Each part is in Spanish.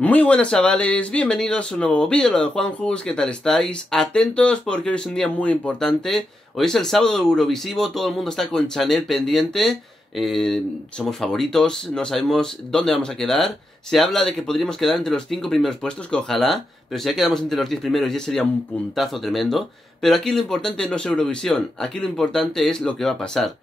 Muy buenas chavales, bienvenidos a un nuevo vídeo de Juanjus, ¿qué tal estáis? Atentos porque hoy es un día muy importante, hoy es el sábado Eurovisivo, todo el mundo está con Chanel pendiente, eh, somos favoritos, no sabemos dónde vamos a quedar, se habla de que podríamos quedar entre los 5 primeros puestos, que ojalá, pero si ya quedamos entre los 10 primeros ya sería un puntazo tremendo, pero aquí lo importante no es Eurovisión, aquí lo importante es lo que va a pasar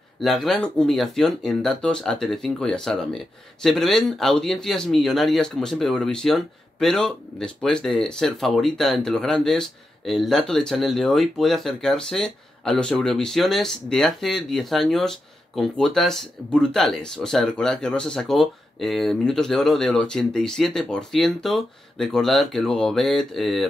la gran humillación en datos a Telecinco y a Sálvame. Se prevén audiencias millonarias como siempre de Eurovisión, pero después de ser favorita entre los grandes, el dato de Chanel de hoy puede acercarse a los Eurovisiones de hace 10 años con cuotas brutales. O sea, recordad que Rosa sacó eh, minutos de oro del 87%. Recordad que luego Beth, eh,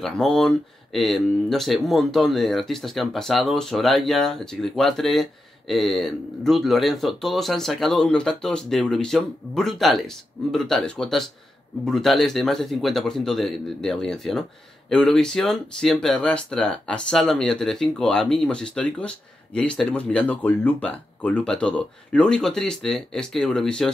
Ramón, eh, no sé, un montón de artistas que han pasado, Soraya, Chiquilicuatre, eh, Ruth, Lorenzo, todos han sacado unos datos de Eurovisión brutales, brutales, cuotas brutales de más del 50% de, de, audiencia, ¿no? Eurovisión siempre arrastra a Salame y a Telecinco a mínimos históricos y ahí estaremos mirando con lupa, con lupa todo. Lo único triste es que Eurovisión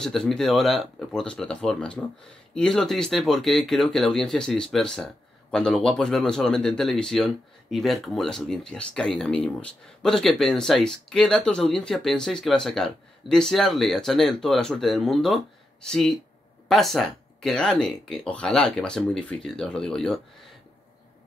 se transmite ahora por otras plataformas, ¿no? Y es lo triste porque creo que la audiencia se dispersa cuando lo guapo es verlo solamente en televisión y ver cómo las audiencias caen a mínimos. ¿Vosotros qué pensáis? ¿Qué datos de audiencia pensáis que va a sacar? Desearle a Chanel toda la suerte del mundo. Si pasa que gane, que ojalá, que va a ser muy difícil, ya os lo digo yo.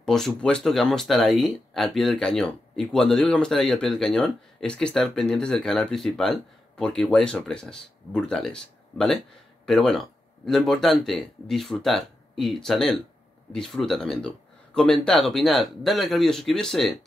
Por supuesto que vamos a estar ahí al pie del cañón. Y cuando digo que vamos a estar ahí al pie del cañón, es que estar pendientes del canal principal, porque igual hay sorpresas brutales, ¿vale? Pero bueno, lo importante, disfrutar. Y Chanel, disfruta también tú. Comentad, opinad, darle like al vídeo, suscribirse.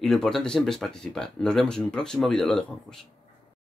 Y lo importante siempre es participar. Nos vemos en un próximo vídeo, lo de Juan